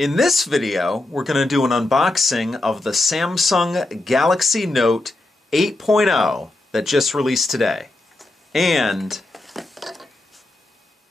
In this video, we're going to do an unboxing of the Samsung Galaxy Note 8.0 that just released today. And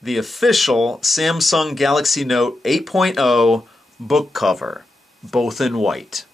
the official Samsung Galaxy Note 8.0 book cover, both in white.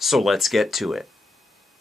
So let's get to it.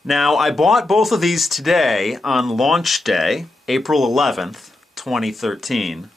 Now, I bought both of these today on launch day, April 11th, 2013.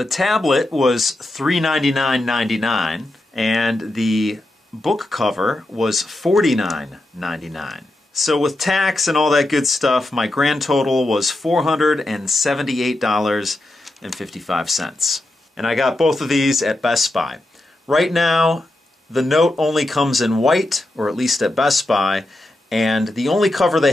The tablet was $399.99 and the book cover was $49.99. So with tax and all that good stuff, my grand total was $478.55. And I got both of these at Best Buy. Right now, the Note only comes in white, or at least at Best Buy, and the only cover they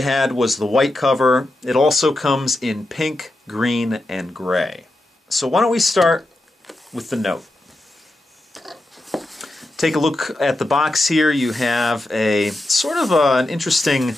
had was the white cover. It also comes in pink, green, and gray. So why don't we start with the Note. Take a look at the box here. You have a sort of a, an interesting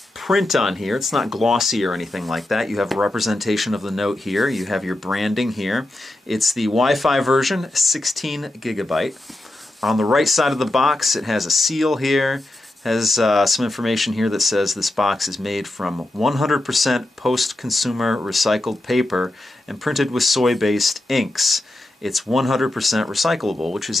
print on here. It's not glossy or anything like that. You have a representation of the note here. You have your branding here. It's the Wi-Fi version, 16 gigabyte. On the right side of the box, it has a seal here. Has uh, some information here that says this box is made from 100% post-consumer recycled paper and printed with soy-based inks. It's 100% recyclable, which is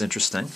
interesting.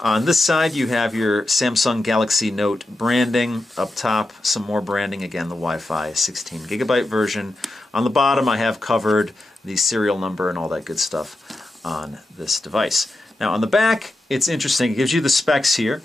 On this side, you have your Samsung Galaxy Note branding. Up top, some more branding. Again, the Wi-Fi 16 gigabyte version. On the bottom, I have covered the serial number and all that good stuff on this device. Now, on the back, it's interesting. It gives you the specs here.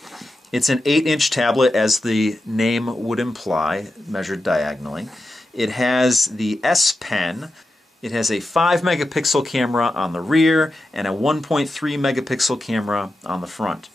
It's an 8-inch tablet, as the name would imply, measured diagonally. It has the S Pen, it has a 5 megapixel camera on the rear and a 1.3 megapixel camera on the front.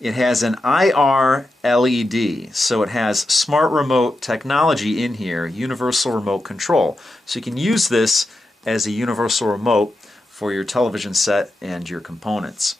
It has an IR LED, so it has smart remote technology in here, universal remote control. So you can use this as a universal remote for your television set and your components.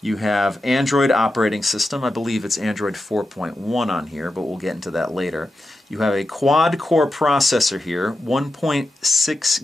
You have Android operating system. I believe it's Android 4.1 on here, but we'll get into that later. You have a quad core processor here, 1.6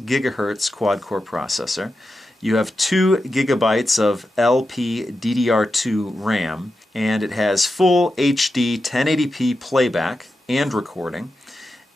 gigahertz quad core processor. You have 2 gigabytes of LPDDR2 RAM, and it has full HD 1080p playback and recording,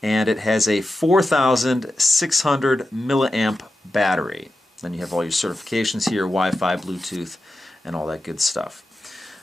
and it has a 4,600 milliamp battery. Then you have all your certifications here, Wi-Fi, Bluetooth, and all that good stuff.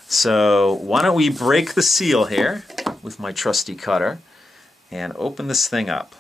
So why don't we break the seal here with my trusty cutter and open this thing up.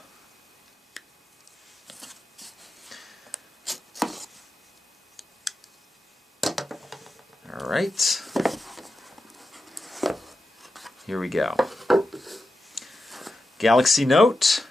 All right. Here we go. Galaxy Note,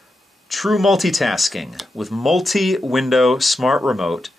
true multitasking with multi-window smart remote,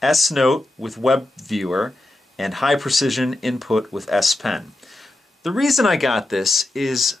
S Note with web viewer, and high precision input with S Pen. The reason I got this is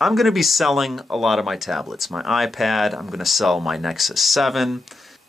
I'm going to be selling a lot of my tablets. My iPad, I'm going to sell my Nexus 7,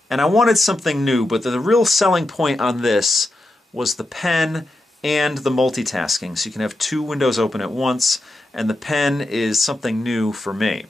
and I wanted something new, but the real selling point on this was the pen and the multitasking. So you can have two windows open at once, and the pen is something new for me.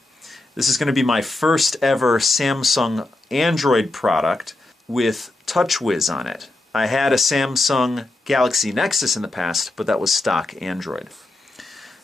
This is going to be my first ever Samsung Android product with TouchWiz on it. I had a Samsung Galaxy Nexus in the past, but that was stock Android.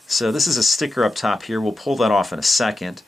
So this is a sticker up top here. We'll pull that off in a second.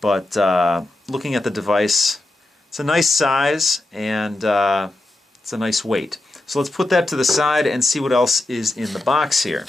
But uh, looking at the device, it's a nice size and uh, it's a nice weight. So let's put that to the side and see what else is in the box here.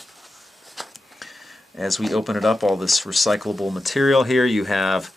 As we open it up, all this recyclable material here, you have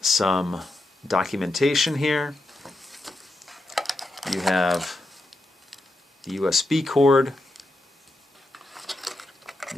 some documentation here. You have the USB cord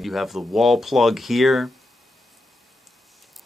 you have the wall plug here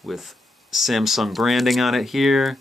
with Samsung branding on it here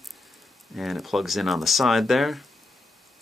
and it plugs in on the side there.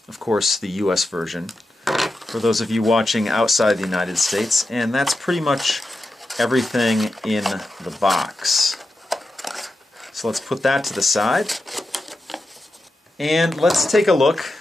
Of course the US version for those of you watching outside the United States and that's pretty much everything in the box. So let's put that to the side and let's take a look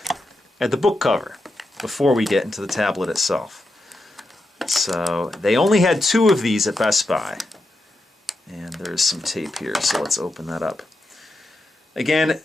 at the book cover before we get into the tablet itself. So they only had two of these at Best Buy. And there's some tape here, so let's open that up. Again,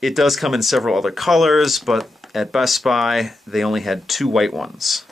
it does come in several other colors, but at Best Buy they only had two white ones.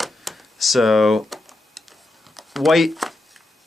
So white,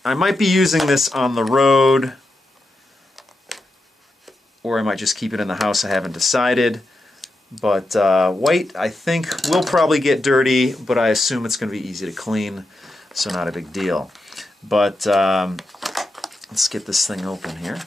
I might be using this on the road or I might just keep it in the house. I haven't decided. But uh, white, I think, will probably get dirty, but I assume it's going to be easy to clean, so not a big deal. But um, let's get this thing open here.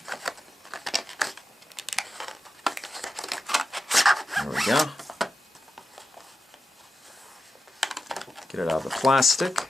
There we go. Get it out of the plastic.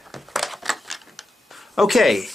Okay,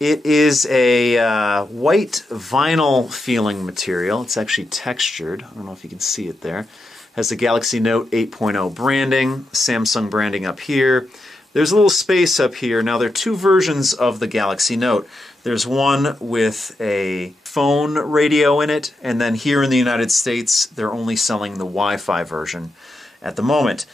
it is a uh, white vinyl feeling material. It's actually textured. I don't know if you can see it there. Has the Galaxy Note 8.0 branding, Samsung branding up here. There's a little space up here. Now there are two versions of the Galaxy Note. There's one with a phone radio in it, and then here in the United States, they're only selling the Wi-Fi version at the moment.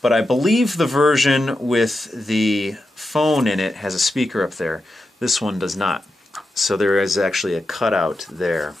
But I believe the version with the phone in it has a speaker up there. This one does not. So there is actually a cutout there.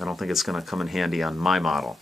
I don't think it's going to come in handy on my model.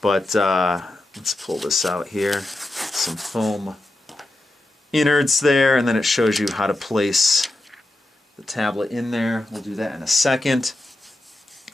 But uh, let's pull this out here. Some foam innards there, and then it shows you how to place the tablet in there. We'll do that in a second.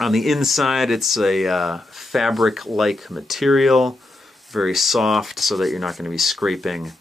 On the inside, it's a uh, fabric-like material, very soft, so that you're not going to be scraping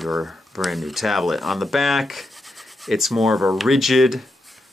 your brand new tablet. On the back, it's more of a rigid,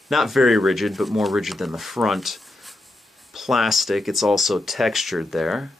not very rigid, but more rigid than the front plastic. It's also textured there.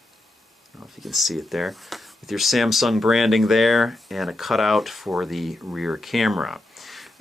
Know if you can see it there. With your Samsung branding there and a cutout for the rear camera.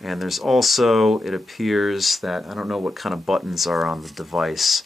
And there's also, it appears that, I don't know what kind of buttons are on the device,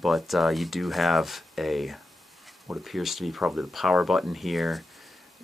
but uh, you do have a, what appears to be probably the power button here,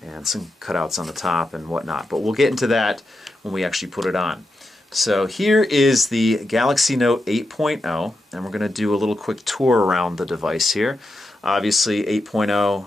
and some cutouts on the top and whatnot. But we'll get into that when we actually put it on. So here is the Galaxy Note 8.0, and we're going to do a little quick tour around the device here. Obviously 8.0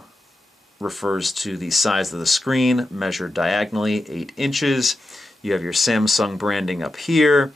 refers to the size of the screen, measured diagonally, 8 inches. You have your Samsung branding up here.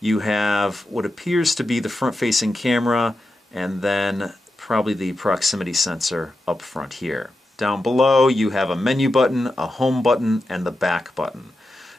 You have what appears to be the front-facing camera, and then probably the proximity sensor up front here. Down below you have a menu button, a home button, and the back button.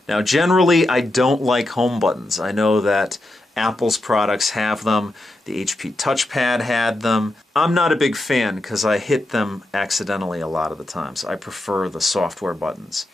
Now generally I don't like home buttons. I know that Apple's products have them, the HP touchpad had them. I'm not a big fan because I hit them accidentally a lot of the times. I prefer the software buttons.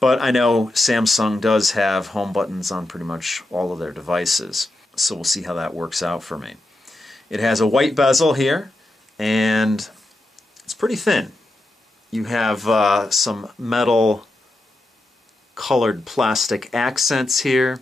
But I know Samsung does have home buttons on pretty much all of their devices. So we'll see how that works out for me. It has a white bezel here and it's pretty thin you have uh, some metal colored plastic accents here.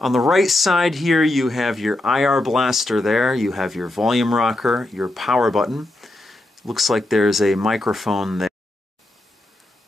On the right side here you have your IR blaster there, you have your volume rocker, your power button. Looks like there's a microphone there.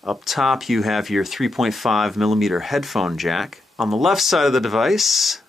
Up top you have your 3.5 millimeter headphone jack. On the left side of the device,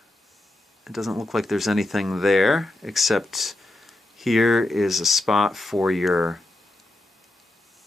it doesn't look like there's anything there except here is a spot for your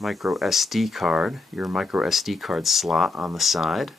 micro SD card, your micro SD card slot on the side.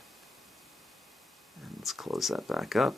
Let's close that back up.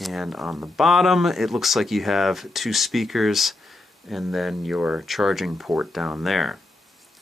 And on the bottom, it looks like you have two speakers and then your charging port down there.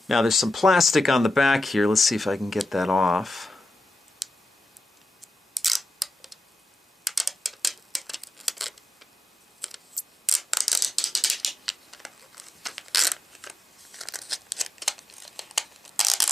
Now there's some plastic on the back here. Let's see if I can get that off.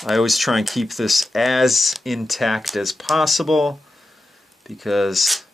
I always try and keep this as intact as possible because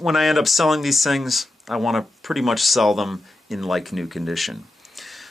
when I end up selling these things, I want to pretty much sell them in like new condition.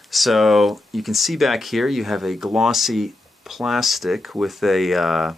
So you can see back here you have a glossy plastic with a uh,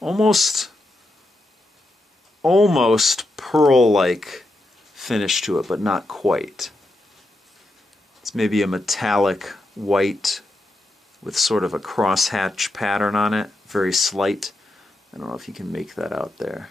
almost almost pearl-like finish to it, but not quite. It's maybe a metallic white with sort of a crosshatch pattern on it, very slight. I don't know if you can make that out there.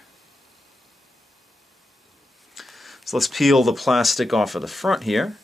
So let's peel the plastic off of the front here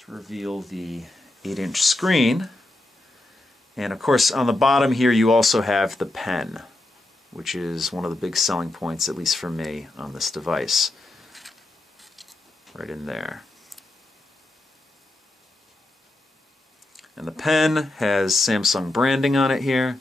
to reveal the 8-inch screen. And of course on the bottom here you also have the pen, which is one of the big selling points, at least for me, on this device. Right in there. And the pen has Samsung branding on it here.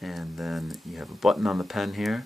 And then you have a button on the pen here.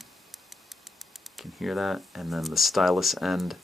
You can hear that. And then the stylus end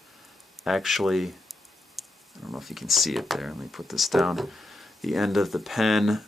actually, I don't know if you can see it there. Let me put this down. The end of the pen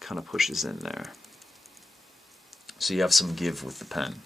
kind of pushes in there. So you have some give with the pen.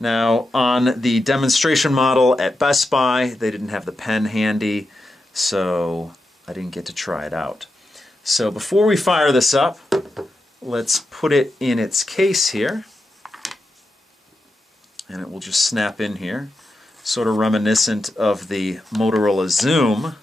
Now, on the demonstration model at Best Buy, they didn't have the pen handy, so I didn't get to try it out. So before we fire this up, let's put it in its case here. And it will just snap in here. Sort of reminiscent of the Motorola Xoom,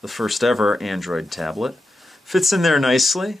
the first ever Android tablet. Fits in there nicely.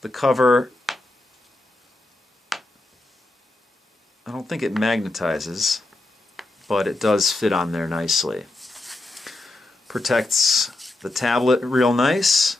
The cover, don't think it magnetizes, but it does fit on there nicely. Protects the tablet real nice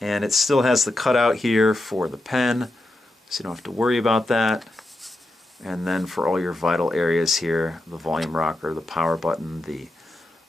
and it still has the cutout here for the pen so you don't have to worry about that. And then for all your vital areas here the volume rocker the power button the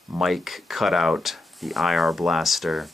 mic cutout the IR blaster.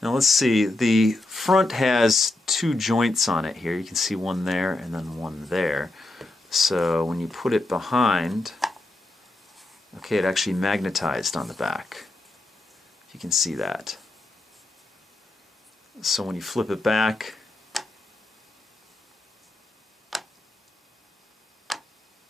Now let's see the front has two joints on it here. You can see one there and then one there so when you put it behind okay it actually magnetized on the back you can see that so when you flip it back,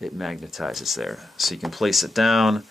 it magnetizes there. So you can place it down,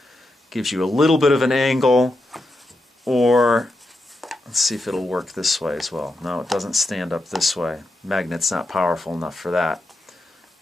gives you a little bit of an angle, or let's see if it'll work this way as well. No, it doesn't stand up this way. Magnet's not powerful enough for that.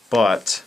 But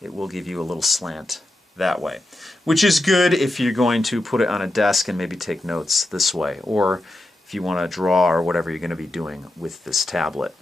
it will give you a little slant that way, which is good if you're going to put it on a desk and maybe take notes this way, or if you want to draw or whatever you're going to be doing with this tablet.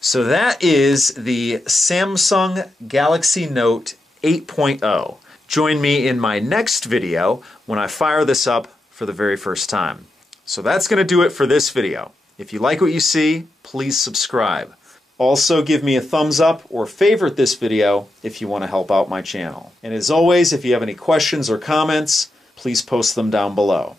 So that is the Samsung Galaxy Note 8.0. Join me in my next video when I fire this up for the very first time. So that's going to do it for this video. If you like what you see, please subscribe. Also give me a thumbs up or favorite this video if you want to help out my channel. And as always, if you have any questions or comments, please post them down below.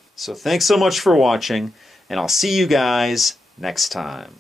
So thanks so much for watching, and I'll see you guys next time.